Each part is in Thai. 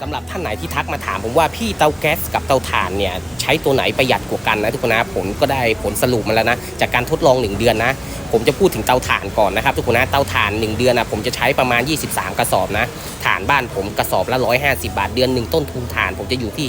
สำหรับท่านไหนที่ทักมาถามผมว่าพี่เตาแก๊สกับเตาถ่านเนี่ยใช้ตัวไหนประหยัดกว่ากันนะทุกคนนะผลก็ได้ผลสรุปมาแล้วนะจากการทดลอง 1 เดือนนะ ผมจะพูดถึงเตาถ่านก่อนนะครับทุกคนนะเตาถ่าน 1 เดือนนะผมจะใช้ประมาณ 23 กระสอบนะถ่านบ้านผมกระสอบละ 150 บาทเดือนหนึ่งต้นทุนถ่าน ผมจะอยู่ที่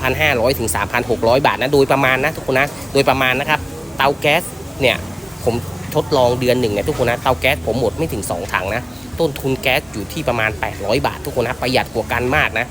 3,500ถึง3,600 บาทนะโดยประมาณนะทุกคนนะโดยประมาณนะครับเตาแก๊สเนี่ย ผมทดลองเดือนหนึ่งเนี่ยทุกคนนะเตาแก๊สผมหมดไม่ถึง 2 ถังนะ ต้นทุนแก๊สอยู่ที่ประมาณ 800 บาท ทุกคนนะประหยัดกว่ากันมากนะ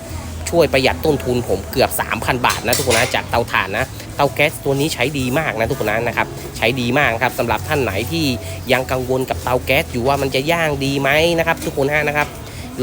ช่วยประหยัดต้นทุนผมเกือบ 3,000 บาทนะทุกคนนะจากเตาถ่านนะเตาแก๊สตัวนี้ใช้ดีมากนะทุกคนนะนะครับใช้ดีมากครับสำหรับท่านไหนที่ยังกังวลกับเตาแก๊สอยู่ว่ามันจะย่างดีไหมนะครับทุกคนฮะนะครับ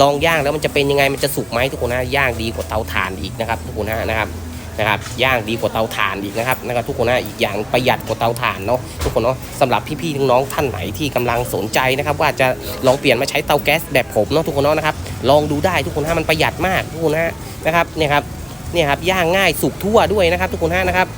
ลองย่างแล้วมันจะเป็นยังไงมันจะสุกไหมทุกคนนะย่างดีกว่าเตาถ่านอีกนะครับทุกคนฮะนะครับ นะครับย่างดีกว่าเตาถ่านอีกนะครับนะครับทุกคนนะอีกอย่างประหยัดกว่าเตาถ่านเนาะทุกคนเนาะสำหรับพี่ๆน้องๆท่านไหนที่กำลังสนใจนะครับว่าจะลองเปลี่ยนมาใช้เตาแก๊สแบบผมเนาะทุกคนเนาะนะครับลองดูได้ทุกคนฮะมันประหยัดมากทุกคนฮะนะครับเนี่ยครับเนี่ยครับย่างง่ายสุกทั่วด้วยนะครับทุกคนฮะนะครับ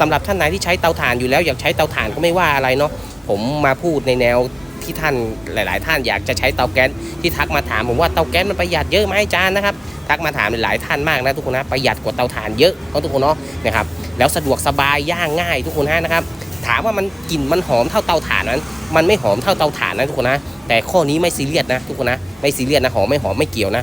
สำหรับท่านไหนที่ใช้เตาถ่านอยู่แล้วอยากใช้เตาถ่านก็ไม่ว่าอะไรเนาะผมมาพูดในแนว ที่ท่านหลาย ๆ ท่านอยากจะใช้เตาแก๊สที่ทักมาถามผมว่าเตาแก๊สมันประหยัดเยอะไหมอาจารย์นะครับทักมาถามหลายๆท่านมากนะทุกคนนะประหยัดกว่าเตาถ่านเยอะเพราะทุกคนเนาะนะครับแล้วสะดวกสบายย่างง่ายทุกคนฮะนะครับถามว่ามันกลิ่นมันหอมเท่าเตาถ่านนั้น มันไม่หอมเท่าเตาถ่านนะทุกคนนะแต่ข้อนี้ไม่ซีเรียสนะทุกคนนะไม่ซีเรียสนะหอมไม่หอมไม่เกี่ยวนะ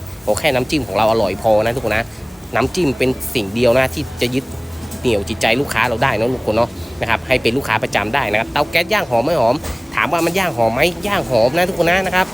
ขอแค่น้ำจิ้มของเราอร่อยพอนะทุกคนนะน้ำจิ้มเป็นสิ่งเดียวนะที่จะยึดเหนี่ยวจิตใจลูกค้าเราได้นะทุกคนเนาะนะครับให้เป็นลูกค้าประจำได้นะครับเตาแก๊สย่างหอมไม่หอม ถามว่ามันย่างหอมไหมย่างหอมนะทุกคนนะนะครับ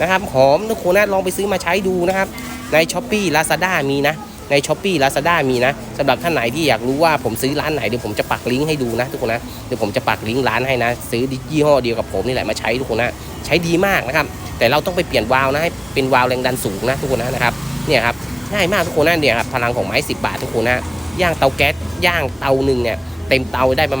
นะครับหอมทุกคนนะลองไปซื้อมาใช้ดูนะครับในช้อปปี้ลาซาด้ามีนะในช้อปปี้ลาซาด้ามีนะสำหรับท่านไหนที่อยากรู้ว่าผมซื้อร้านไหนเดี๋ยวผมจะปักลิงก์ให้ดูนะทุกคนนะเดี๋ยวผมจะปักลิงก์ร้านให้นะ ซื้อยี่ห้อเดียวกับผมนี่แหละมาใช้ทุกคนนะใช้ดีมากนะครับ แต่เราต้องไปเปลี่ยนวาล์วนะให้เป็นวาล์วแรงดันสูงนะทุกคนนะนะครับเนี่ยครับง่ายมากทุกคนนะเนี่ยครับพลังของไม้ 10 บาททุกคนนะย่างเตาแก๊สย่างเตาหนึ่งเนี่ยเต็มเตาได้ประ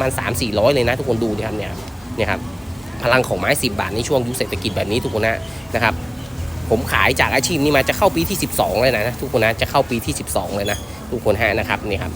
มาณ 3 4 0 0 เลยนะ ทุกคนดูดิครับเนี่ยเนี่ยครับ พลังของไม้ 10 บาทในช่วงยุคเศรษฐกิจแบบนี้ทุกคนนะนะครับผมขายจากอาชีพนี้มาจะเข้าปีที่ 12 เลยนะทุกคนนะจะเข้าปีที่ 12 เลยนะทุกคนฮะนะครับนี่ครับ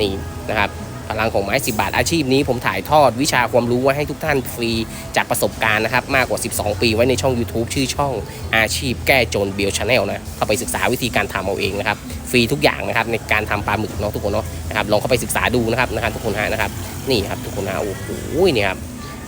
นี่นะครับพลังของไม้10 บาทอาชีพนี้ ผมถ่ายทอดวิชาความรู้ไว้ให้ทุกท่านฟรีจากประสบการณ์นะครับมากกว่า 12 ปีไว้ในช่อง YouTube ชื่อช่องอาชีพแก้จนเบลชาแนลนะเข้าไปศึกษาวิธีการทำเอาเองนะครับฟรีทุกอย่างนะครับในการทำปลาหมึกเนาะทุกคนเนาะนะครับลองเข้าไปศึกษาดูนะครับนะครับทุกคนฮะนะครับนี่ครับทุกคนฮะโอ้โหนี่ครับ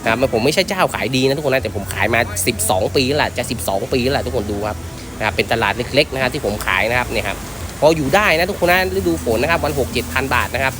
นะครับผมไม่ใช่เจ้าขายดีนะทุกคนนะแต่ผมขายมา 12 ปีแล้วล่ะจะ 12 ปีแล้วล่ะทุกคนดูครับนะครับเป็นตลาดเล็กๆนะครับที่ผมขายนะครับเนี่ยครับพออยู่ได้นะทุกคนนะฤดูฝนนะครับวันหกเจ็ดพันบาทนะครับ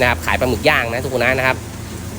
นะครับขายปลาหมึกย่างนะทุกคนนะนะครับ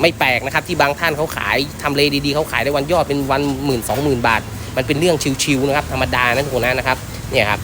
ไม่แปลกนะครับที่บางท่านเขาขายทำเลดีๆเขาขายได้วันยอดเป็นวันหมื่นสองหมื่นบาท มันเป็นเรื่องชิวๆนะครับธรรมดานะทุกคนนะนะครับเนี่ยครับ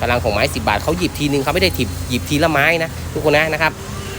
พลังของไม้สิบาทเขาหยิบทีนึงเขาไม่ได้ถิบหยิบทีละไม้นะทุกคนนะนะครับ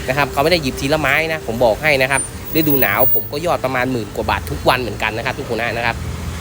นะครับเขาไม่ได้หยิบทีละไม้นะผมบอกให้นะครับ ฤดูหนาว ผมก็ยอดประมาณหมื่นกว่าบาททุกวันเหมือนกันนะครับ ทุกคนนะครับ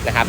นะครับ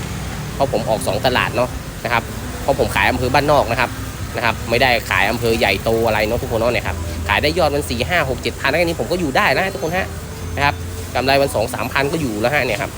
เพราะผมออกสองตลาดเนาะนะครับเพราะผมขายอำเภอบ้านนอกนะครับนะครับ ไม่ได้ขายอำเภอใหญ่โตอะไรเนาะทุกคนเนาะเนี่ยครับขายได้ยอดมันสี่ห้าหกเจ็ดพันแล้วนี้ผมก็อยู่ได้นะทุกคนฮะนะครับกำไรวันสองสามพันก็อยู่แล้วฮะเนี่ยครับ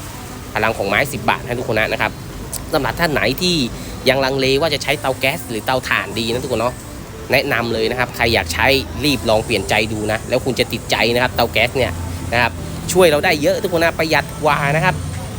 พลังของไม้สิบบาทให้ทุกคนนะนะครับสำหรับท่านไหนที่ยังลังเลว่าจะใช้เตาแก๊สหรือเตาถ่านดีนะทุกคนเนาะแนะนำเลยนะครับ ใครอยากใช้รีบลองเปลี่ยนใจดูนะ แล้วคุณจะติดใจนะครับ เตาแก๊สเนี่ยนะครับ ช่วยเราได้เยอะทุกคนนะประหยัดกว่านะครับ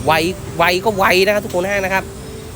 ไวไวก็ไวนะครับ ทุกคนนะนะครับ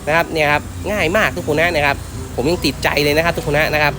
นะครับเนี่ยครับง่ายมากทุกคนนะนะครับ ผมยังติดใจเลยนะครับ ทุกคนนะนะครับ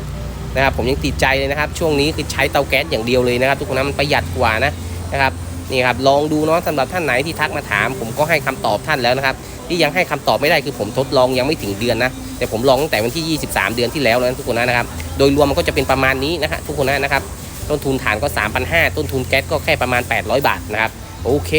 นะครับ ผมยังติดใจเลยนะครับ ช่วงนี้คือใช้เตาแก๊สอย่างเดียวเลยนะครับ ทุกคนนะมันประหยัดกว่านะนะครับนี่ครับลองดูเนาะสำหรับท่านไหนที่ทักมาถาม ผมก็ให้คำตอบท่านแล้วนะครับ ที่ยังให้คำตอบไม่ได้คือผมทดลองยังไม่ถึงเดือนนะแต่ผมลองตั้งแต่วันที่ 23 เดือนที่แล้วแล้วทุกคนนะนะครับ โดยรวมมันก็จะเป็นประมาณนี้นะฮะทุกคนนะนะครับ ต้นทุนฐานก็ 3,500 ต้นทุนแก๊สก็แค่ประมาณ 800 บาทนะครับ โอเค